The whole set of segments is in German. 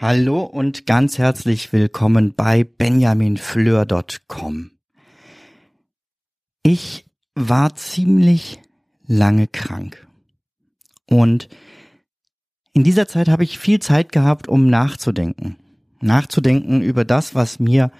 Hallo und ganz herzlich willkommen bei benjaminfleur.com. Ich war ziemlich lange krank. Und in dieser Zeit habe ich viel Zeit gehabt, um nachzudenken. Nachzudenken über das, was mir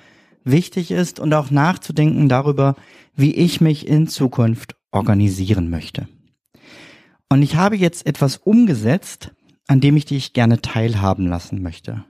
wichtig ist und auch nachzudenken darüber, wie ich mich in Zukunft organisieren möchte. Und ich habe jetzt etwas umgesetzt, an dem ich dich gerne teilhaben lassen möchte.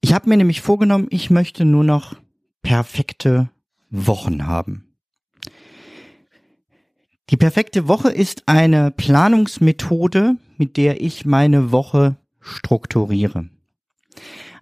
Ich habe mir nämlich vorgenommen, ich möchte nur noch perfekte Wochen haben. Die perfekte Woche ist eine Planungsmethode, mit der ich meine Woche strukturiere.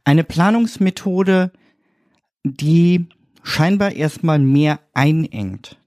Eine Planungsmethode, die scheinbar erstmal mehr einengt,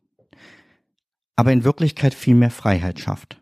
aber in Wirklichkeit viel mehr Freiheit schafft.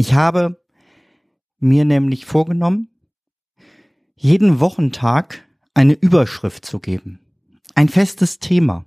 Ich habe mir nämlich vorgenommen, jeden Wochentag eine Überschrift zu geben. Ein festes Thema.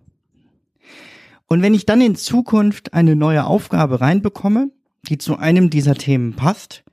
Und wenn ich dann in Zukunft eine neue Aufgabe reinbekomme, die zu einem dieser Themen passt,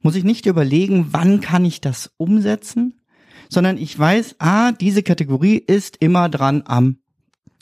muss ich nicht überlegen, wann kann ich das umsetzen, sondern ich weiß, ah, diese Kategorie ist immer dran am,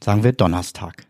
sagen wir, Donnerstag.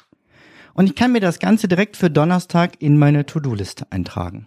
Und ich kann mir das Ganze direkt für Donnerstag in meine To-Do-Liste eintragen.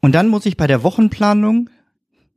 Und dann muss ich bei der Wochenplanung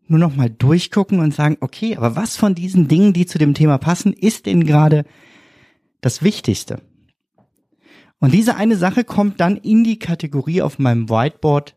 nur noch mal durchgucken und sagen, okay, aber was von diesen Dingen, die zu dem Thema passen, ist denn gerade das Wichtigste. Und diese eine Sache kommt dann in die Kategorie auf meinem Whiteboard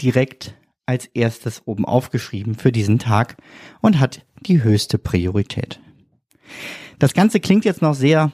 direkt als erstes oben aufgeschrieben für diesen Tag und hat die höchste Priorität. Das Ganze klingt jetzt noch sehr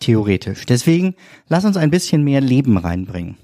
theoretisch. Deswegen lass uns ein bisschen mehr Leben reinbringen.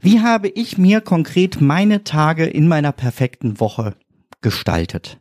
Wie habe ich mir konkret meine Tage in meiner perfekten Woche gestaltet?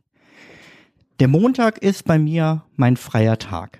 Der Montag ist bei mir mein freier Tag.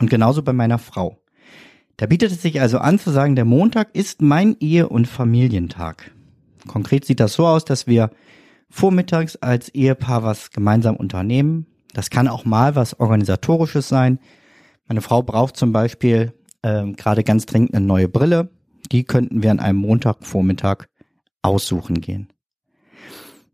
Und genauso bei meiner Frau. Da bietet es sich also an zu sagen, der Montag ist mein Ehe- und Familientag. Konkret sieht das so aus, dass wir vormittags als Ehepaar was gemeinsam unternehmen. Das kann auch mal was organisatorisches sein. Meine Frau braucht zum Beispiel äh, gerade ganz dringend eine neue Brille. Die könnten wir an einem Montagvormittag aussuchen gehen.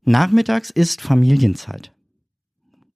Nachmittags ist Familienzeit.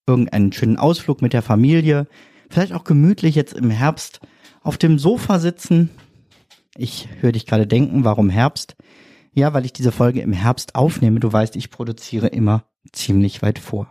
Irgendeinen schönen Ausflug mit der Familie, vielleicht auch gemütlich jetzt im Herbst auf dem Sofa sitzen. Ich höre dich gerade denken, warum Herbst? Ja, weil ich diese Folge im Herbst aufnehme. Du weißt, ich produziere immer ziemlich weit vor.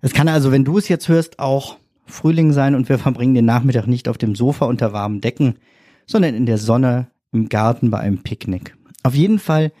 Es kann also, wenn du es jetzt hörst, auch Frühling sein und wir verbringen den Nachmittag nicht auf dem Sofa unter warmen Decken, sondern in der Sonne im Garten bei einem Picknick. Auf jeden Fall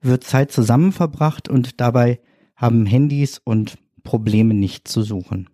wird Zeit zusammen verbracht und dabei haben Handys und Probleme nicht zu suchen.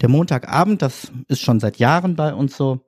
Der Montagabend, das ist schon seit Jahren bei uns so,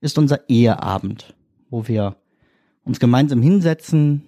ist unser Eheabend, wo wir uns gemeinsam hinsetzen,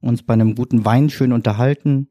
uns bei einem guten Wein schön unterhalten,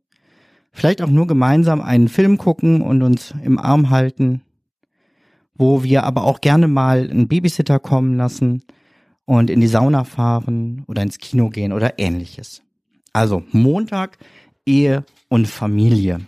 vielleicht auch nur gemeinsam einen Film gucken und uns im Arm halten, wo wir aber auch gerne mal einen Babysitter kommen lassen und in die Sauna fahren oder ins Kino gehen oder ähnliches. Also Montag Ehe und Familie.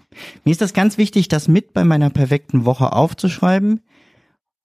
Mir ist das ganz wichtig, das mit bei meiner perfekten Woche aufzuschreiben,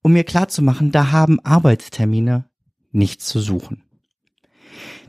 um mir klarzumachen, da haben Arbeitstermine nichts zu suchen.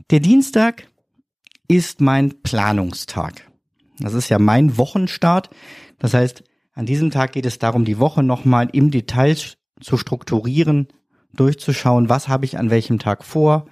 Der Dienstag ist mein Planungstag. Das ist ja mein Wochenstart. Das heißt, an diesem Tag geht es darum, die Woche nochmal im Detail zu strukturieren, durchzuschauen, was habe ich an welchem Tag vor,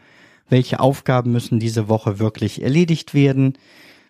welche Aufgaben müssen diese Woche wirklich erledigt werden,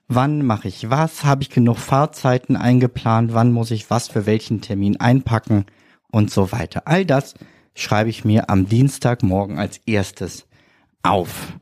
wann mache ich was, habe ich genug Fahrzeiten eingeplant, wann muss ich was für welchen Termin einpacken und so weiter. All das schreibe ich mir am Dienstagmorgen als erstes auf.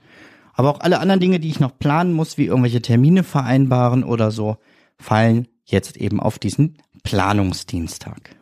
Aber auch alle anderen Dinge, die ich noch planen muss, wie irgendwelche Termine vereinbaren oder so, fallen jetzt eben auf diesen Planungsdienstag.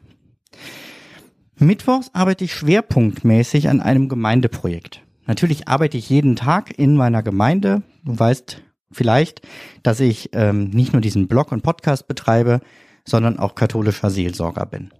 Mittwochs arbeite ich schwerpunktmäßig an einem Gemeindeprojekt. Natürlich arbeite ich jeden Tag in meiner Gemeinde. Du weißt vielleicht, dass ich ähm, nicht nur diesen Blog und Podcast betreibe, sondern auch katholischer Seelsorger bin.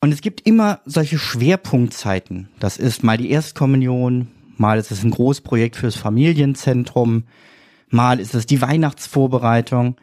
Und es gibt immer solche Schwerpunktzeiten. Das ist mal die Erstkommunion, mal ist es ein Großprojekt fürs Familienzentrum, mal ist es die Weihnachtsvorbereitung.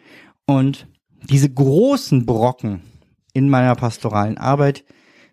Und diese großen Brocken in meiner pastoralen Arbeit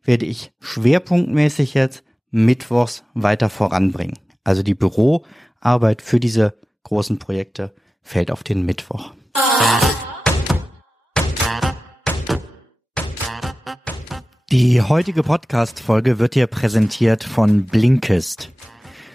werde ich schwerpunktmäßig jetzt mittwochs weiter voranbringen. Also die Büroarbeit für diese großen Projekte fällt auf den Mittwoch. Die heutige Podcast-Folge wird dir präsentiert von Blinkist.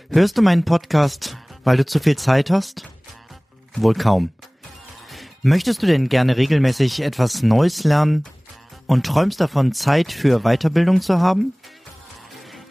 Hörst du meinen Podcast, weil du zu viel Zeit hast? Wohl kaum. Möchtest du denn gerne regelmäßig etwas Neues lernen und träumst davon, Zeit für Weiterbildung zu haben?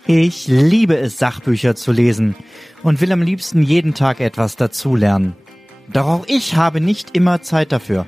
Ich liebe es, Sachbücher zu lesen und will am liebsten jeden Tag etwas dazulernen. Doch auch ich habe nicht immer Zeit dafür.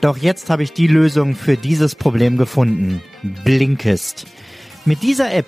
Doch jetzt habe ich die Lösung für dieses Problem gefunden. Blinkist. Mit dieser App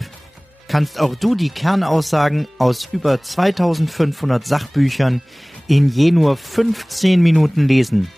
kannst auch du die Kernaussagen aus über 2500 Sachbüchern in je nur 15 Minuten lesen.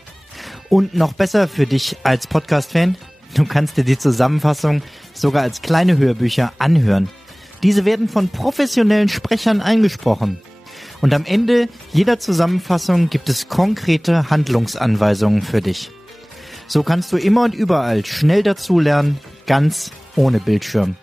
Und noch besser für dich als Podcast-Fan, du kannst dir die Zusammenfassung sogar als kleine Hörbücher anhören. Diese werden von professionellen Sprechern eingesprochen. Und am Ende jeder Zusammenfassung gibt es konkrete Handlungsanweisungen für dich. So kannst du immer und überall schnell dazulernen, ganz ohne Bildschirm.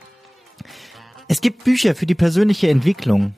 Es gibt Bücher für die persönliche Entwicklung,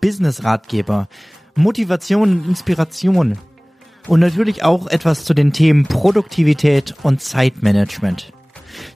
Business-Ratgeber, Motivation und Inspiration und natürlich auch etwas zu den Themen Produktivität und Zeitmanagement.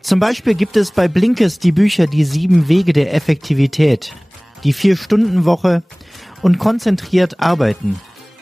Zum Beispiel gibt es bei Blinkes die Bücher Die sieben Wege der Effektivität, die Vier-Stunden-Woche und konzentriert arbeiten.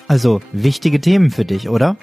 Also wichtige Themen für dich, oder?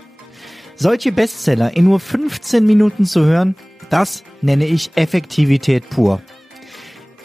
Solche Bestseller in nur 15 Minuten zu hören, das nenne ich Effektivität pur.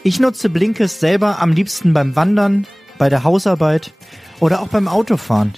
Ich nutze Blinkes selber am liebsten beim Wandern, bei der Hausarbeit oder auch beim Autofahren.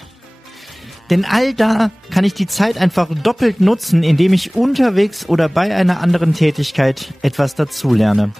Denn all da kann ich die Zeit einfach doppelt nutzen, indem ich unterwegs oder bei einer anderen Tätigkeit etwas dazulerne.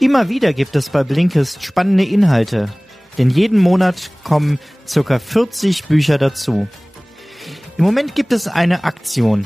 Immer wieder gibt es bei Blinkist spannende Inhalte, denn jeden Monat kommen circa 40 Bücher dazu. Im Moment gibt es eine Aktion,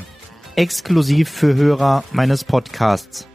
exklusiv für Hörer meines Podcasts.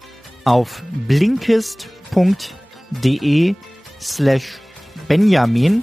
Auf blinkist.de slash Benjamin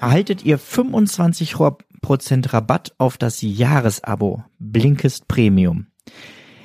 erhaltet ihr 25% Rabatt auf das Jahresabo Blinkist Premium.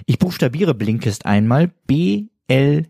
Ich buchstabiere Blinkist einmal B L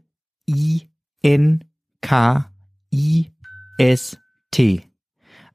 I N K I S T.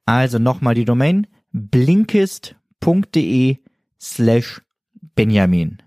Also nochmal die Domain blinkist.de slash Benjamin.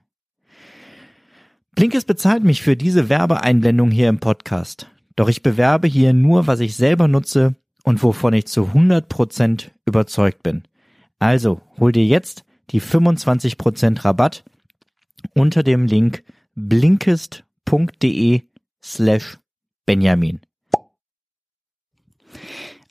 Blinkist bezahlt mich für diese Werbeeinblendung hier im Podcast. Doch ich bewerbe hier nur, was ich selber nutze und wovon ich zu 100% überzeugt bin. Also hol dir jetzt die 25% Rabatt unter dem Link blinkist.de slash Benjamin.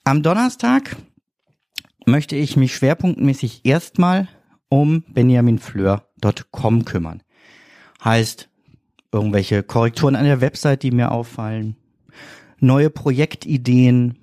Am Donnerstag möchte ich mich schwerpunktmäßig erstmal um benjaminfleur.com kümmern. Heißt, irgendwelche Korrekturen an der Website, die mir auffallen, neue Projektideen,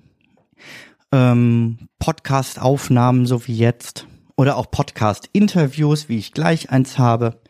ähm, Podcast-Aufnahmen, so wie jetzt, oder auch Podcast-Interviews, wie ich gleich eins habe.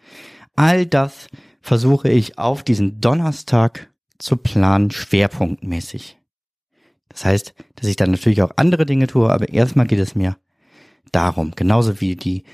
All das versuche ich auf diesen Donnerstag zu planen, schwerpunktmäßig. Das heißt, dass ich dann natürlich auch andere Dinge tue, aber erstmal geht es mir darum. Genauso wie die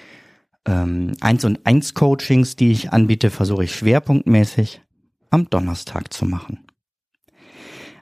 ähm, 1 und 1 Coachings, die ich anbiete, versuche ich schwerpunktmäßig am Donnerstag zu machen.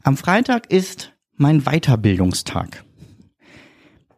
Am Freitag ist mein Weiterbildungstag.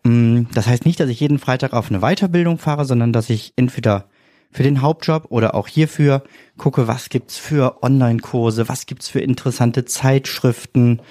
Mm, das heißt nicht, dass ich jeden Freitag auf eine Weiterbildung fahre, sondern dass ich entweder für den Hauptjob oder auch hierfür gucke, was gibt's für Online-Kurse, was gibt's für interessante Zeitschriften,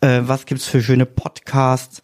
äh, was gibt's für schöne Podcasts.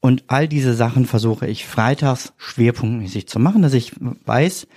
Und all diese Sachen versuche ich freitags schwerpunktmäßig zu machen, dass ich weiß,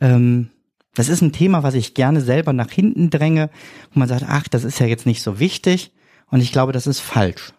ähm, das ist ein Thema, was ich gerne selber nach hinten dränge, wo man sagt, ach, das ist ja jetzt nicht so wichtig. Und ich glaube, das ist falsch.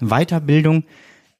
Weiterbildung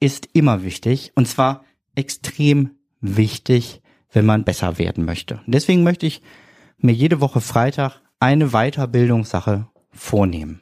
ist immer wichtig und zwar extrem wichtig, wenn man besser werden möchte. Und deswegen möchte ich mir jede Woche Freitag eine Weiterbildungssache vornehmen.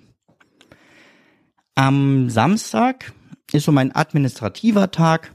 Am Samstag ist so mein administrativer Tag.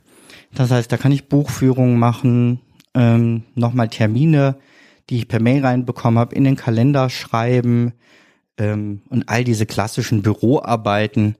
Das heißt, da kann ich Buchführungen machen, ähm, nochmal Termine, die ich per Mail reinbekommen habe, in den Kalender schreiben ähm, und all diese klassischen Büroarbeiten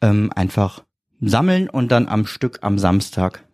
ähm, einfach sammeln und dann am Stück am Samstag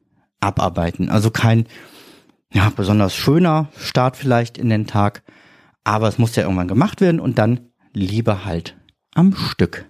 abarbeiten. Also kein ja, besonders schöner Start vielleicht in den Tag, aber es muss ja irgendwann gemacht werden und dann lieber halt am Stück.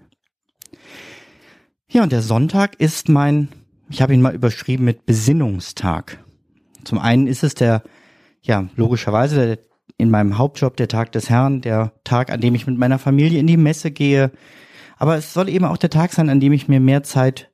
Ja, und der Sonntag ist mein, ich habe ihn mal überschrieben mit Besinnungstag. Zum einen ist es der, ja, logischerweise der, in meinem Hauptjob der Tag des Herrn, der Tag, an dem ich mit meiner Familie in die Messe gehe. Aber es soll eben auch der Tag sein, an dem ich mir mehr Zeit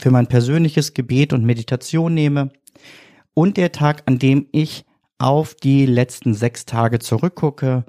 für mein persönliches Gebet und Meditation nehme. Und der Tag, an dem ich auf die letzten sechs Tage zurückgucke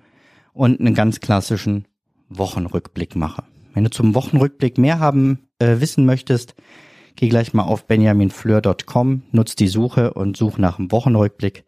und einen ganz klassischen Wochenrückblick mache. Wenn du zum Wochenrückblick mehr haben äh, wissen möchtest, geh gleich mal auf benjaminfleur.com, nutz die Suche und such nach dem Wochenrückblick.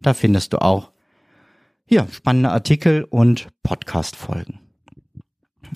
Da findest du auch ja, spannende Artikel und Podcast-Folgen.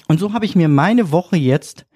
Und so habe ich mir meine Woche jetzt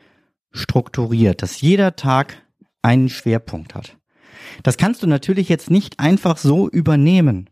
strukturiert, dass jeder Tag einen Schwerpunkt hat. Das kannst du natürlich jetzt nicht einfach so übernehmen,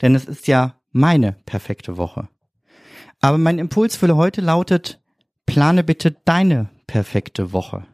denn es ist ja meine perfekte Woche. Aber mein Impuls für heute lautet, plane bitte deine perfekte Woche.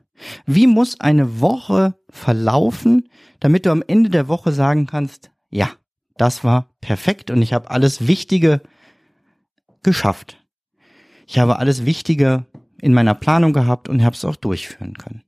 Wie muss eine Woche verlaufen, damit du am Ende der Woche sagen kannst, ja, das war perfekt und ich habe alles Wichtige geschafft. Ich habe alles Wichtige in meiner Planung gehabt und habe es auch durchführen können.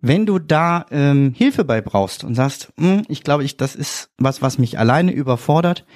Wenn du da ähm, Hilfe bei brauchst und sagst, hm, ich glaube, ich, das ist was, was mich alleine überfordert,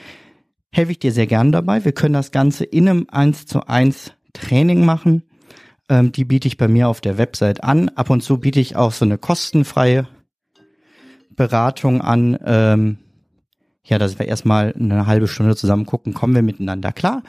helfe ich dir sehr gern dabei. Wir können das Ganze in einem 1 zu 1 Training machen. Ähm, die biete ich bei mir auf der Website an. Ab und zu biete ich auch so eine kostenfreie Beratung an. Ähm, ja, dass wir erstmal eine halbe Stunde zusammen gucken, kommen wir miteinander klar.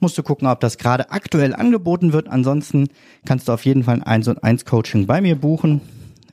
Musst du gucken, ob das gerade aktuell angeboten wird. Ansonsten kannst du auf jeden Fall ein 1 und 1 Coaching bei mir buchen,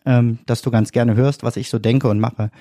ähm, dass du ganz gerne hörst, was ich so denke und mache.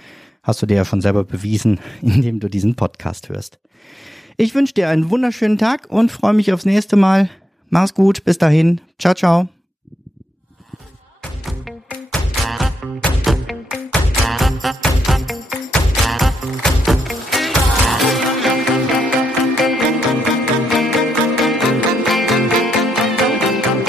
Hast du dir ja schon selber bewiesen, indem du diesen Podcast hörst. Ich wünsche dir einen wunderschönen Tag und freue mich aufs nächste Mal. Mach's gut, bis dahin. Ciao, ciao.